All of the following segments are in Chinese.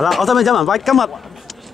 係啦，我想問想問翻，今日誒、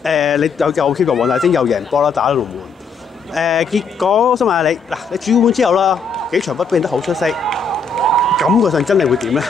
呃你有有 keep 住黃大仙又贏波啦，打咗龍門。誒、結果想問下你，嗱你主管之後啦，幾場不變得好出色，感覺上真係會點咧？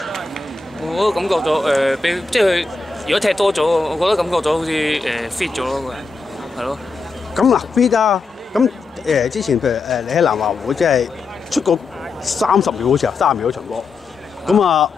我都感覺咗誒，俾、即係佢如果踢多咗，我覺得感覺咗好似誒、fit 咗咯，個人係咯。咁嗱 fit 啊，咁誒、之前譬如誒、你喺南華會即係出過三十秒好似啊，三十秒嗰場波，咁啊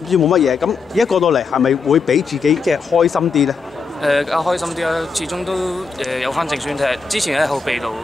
唔知冇乜嘢，咁而家過到嚟係咪會俾自己即係開心啲咧？誒較開心啲啦，始終都誒、有翻正選踢。之前喺後備度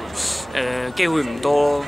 誒、機會唔多，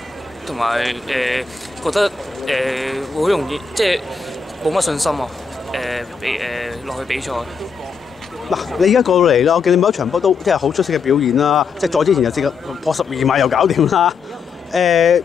同埋誒覺得誒、會好容易即係冇乜信心啊。誒、比誒落去比賽，嗱，你而家過到嚟啦，我見你每一場波都即係好出色嘅表現啦，即係再之前就試過破十二碼又搞掂啦。誒、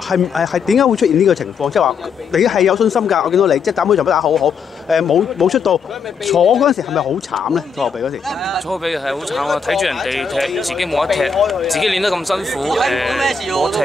係係係點解會出現呢個情況？即係話你係有信心㗎，我見到你即係打每場波打好好，誒冇冇出到坐嗰陣時係咪好慘咧？坐後備嗰時，初比係好慘啊！睇住人哋踢，自己冇得踢，自己練得咁辛苦，誒、我踢，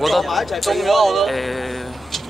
我覺得誒、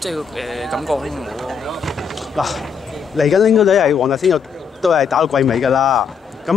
即係誒、感覺好唔好咯。嗱嚟緊應該都係黃大仙又都係打到季尾㗎啦。咁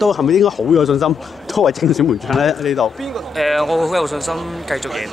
都係咪應該好有信心，都係正選門將咧 呢度？誒、我好有信心繼續贏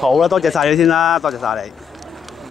好。好啦，多謝晒你先啦，多謝晒你。